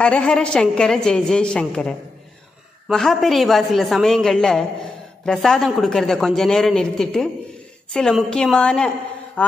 ஹரஹர சங்கர ஜெய ஜெய சங்கர. மகாபெரியவா சில சமயங்களில் பிரசாதம் கொடுக்கறத கொஞ்ச நேரம் நிறுத்திட்டு சில முக்கியமான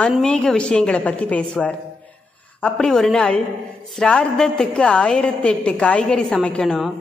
ஆன்மீக விஷயங்களை பற்றி பேசுவார். அப்படி ஒரு நாள் சிரார்த்தத்துக்கு ஆயிரத்தி எட்டு காய்கறி சமைக்கணும்.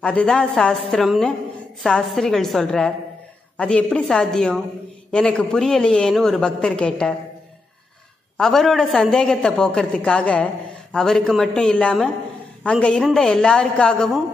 அதுதான் சாஸ்திரம்னு சாஸ்திரிகள் சொல்றார். அது எப்படி சாத்தியம்? எனக்கு புரியலையேன்னு ஒரு பக்தர் கேட்டார். அவரோட சந்தேகத்தை போக்குறதுக்காக அவருக்கு மட்டும் இல்லாமல் அங்க இருந்த எல்லாருக்காகவும்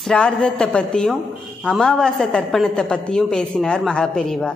சிரார்த்தத்தை பத்தியும் அமாவாசை தர்ப்பணத்தை பத்தியும் பேசினார் மகாபெரிவா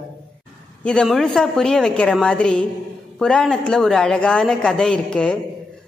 இதை முழுசா புரிய வைக்கிற மாதிரி புராணத்துல ஒரு அழகான கதை இருக்கு.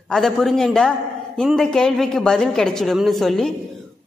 அதை புரிஞ்சுண்டா இந்த கேள்விக்கு பதில் கிடைச்சிடும்னு சொல்லி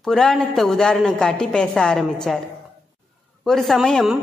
புராணத்தை உதாரணம் காட்டி பேச ஆரம்பிச்சார். ஒரு சமயம்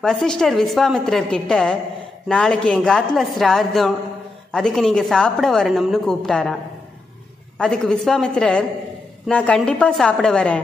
வசிஷ்டர் விஸ்வாமித்திரர் கிட்ட நாளைக்கு எங்க ஆத்துல சிரார்த்தம் அதுக்கு நீங்க சாப்பிட வரணும்னு கூப்பிட்டாராம். அதுக்கு விஸ்வாமித்திரர் நான் கண்டிப்பா சாப்பிட வரேன்.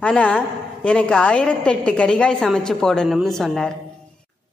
ஆனா எனக்கு ஆயிரத்தெட்டு கரிகாய் சமைச்சு போடணும்னு சொன்னார்.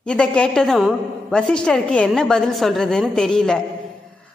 இதை கேட்டதும் வசிஷ்டருக்கு என்ன பதில் சொல்றதுன்னு தெரியல.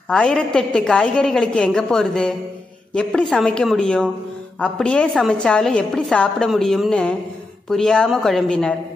ஆயிரத்தெட்டு காய்கறிகளுக்கு எங்க போறது? எப்படி சமைக்க முடியும்? அப்படியே சமைச்சாலும் எப்படி சாப்பிட முடியும்னு புரியாம குழம்பினார்.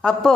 அப்போ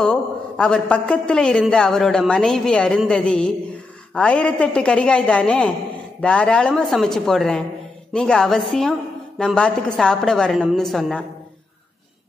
அவர் பக்கத்துல இருந்த அவரோட மனைவி அருந்ததி ஆயிரத்தெட்டு கரிகாய் தானே? தாராளமாக சமைச்சு போடுறேன். நீங்கள் அவசியம் நம் பாத்துக்கு சாப்பிட வரணும்னு சொன்னான்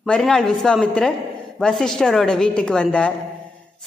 மறுநாள் விஸ்வாமித்ரர் வசிஷ்டரோட வீட்டுக்கு வந்தார்.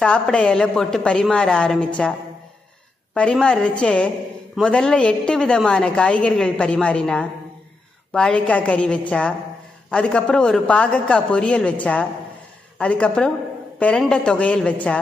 சாப்பிட இலை போட்டு பரிமாற ஆரம்பிச்சா பரிமாறிச்சே முதல்ல எட்டு விதமான காய்கறிகள் பரிமாறினா. வாழைக்காய் கறி வச்சா அதுக்கப்புறம் ஒரு பாகக்காய் பொரியல் வச்சா அதுக்கப்புறம் பெரண்ட தொகையல் வச்சா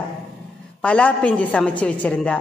பலாப்பிஞ்சு சமைச்சு வச்சிருந்தா.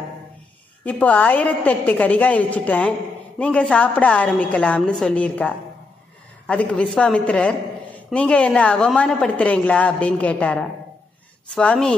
இப்போ ஆயிரத்தெட்டு கரிகாய் வச்சுட்டேன். நீங்கள் சாப்பிட ஆரம்பிக்கலாம்னு சொல்லியிருக்கா. அதுக்கு விஸ்வாமித்திரர் நீங்கள் என்ன அவமானப்படுத்துறீங்களா? அப்படின்னு கேட்டாரா. சுவாமி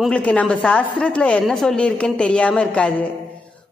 உங்களுக்கு நம்ம சாஸ்திரத்தில் என்ன சொல்லியிருக்குன்னு தெரியாமல் இருக்காது.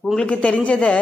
உங்களுக்கு தெரிஞ்சதை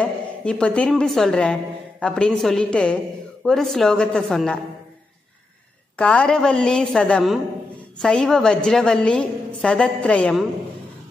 இப்போ திரும்பி சொல்கிறேன் அப்படின்னு சொல்லிட்டு ஒரு ஸ்லோகத்தை சொன்னார் காரவல்லி சதம் சைவ வஜ்ரவல்லி சதத்ரயம்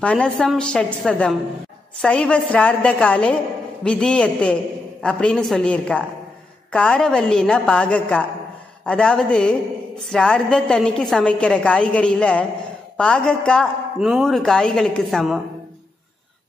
பனசம் ஷட்சதம் சைவ சிரார்த்த காலே விதீயத்தே அப்படின்னு சொல்லியிருக்கா. காரவல்லினா பாகக்காய் அதாவது சிரார்த்தத்தன்னைக்கு சமைக்கிற காய்கறியில் பாகக்காய் நூறு காய்களுக்கு சமம்.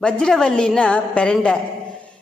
வஜ்ரவல்லின்னா பெரண்டை.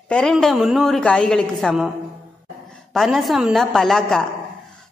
பெரண்டை முந்நூறு காய்களுக்கு சமம். பனசம்னா பலாக்காய்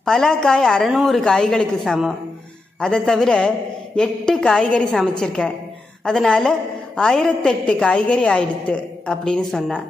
பலாக்காய் அறநூறு காய்களுக்கு சமம். அதை தவிர எட்டு காய்கறி சமைச்சிருக்கேன். அதனால் ஆயிரத்தெட்டு காய்கறி ஆயிடுத்து அப்படின்னு சொன்னான்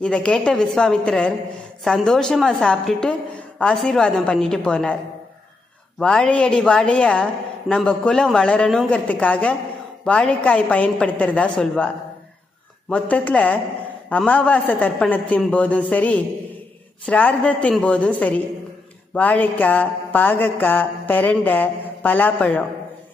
இதை கேட்ட விஸ்வாமித்திரர் சந்தோஷமாக சாப்பிட்டுட்டு ஆசீர்வாதம் பண்ணிட்டு போனார். வாழையடி வாழையா நம்ம குலம் வளரணுங்கிறதுக்காக வாழைக்காய் பயன்படுத்துறதா சொல்வா. மொத்தத்தில் அமாவாசை தர்ப்பணத்தின் போதும் சரி சிரார்த்தத்தின் போதும் சரி வாழைக்காய் பாகக்காய் பெரண்டை பலாப்பழம்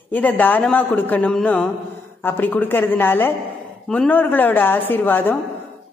இதை தானமாக கொடுக்கணும்னு அப்படி கொடுக்கறதுனால முன்னோர்களோட ஆசீர்வாதம்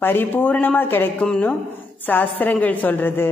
பரிபூர்ணமாக கிடைக்கும்னு சாஸ்திரங்கள் சொல்றது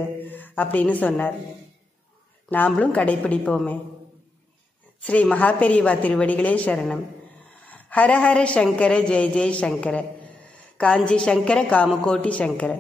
அப்படின்னு சொன்னார். நாமளும் கடைபிடிப்போமே. ஸ்ரீ மகாபெரிவா திருவடிகளே சரணம். ஹரஹர சங்கர ஜெய ஜெய சங்கர. காஞ்சி சங்கர காமகோட்டி சங்கர.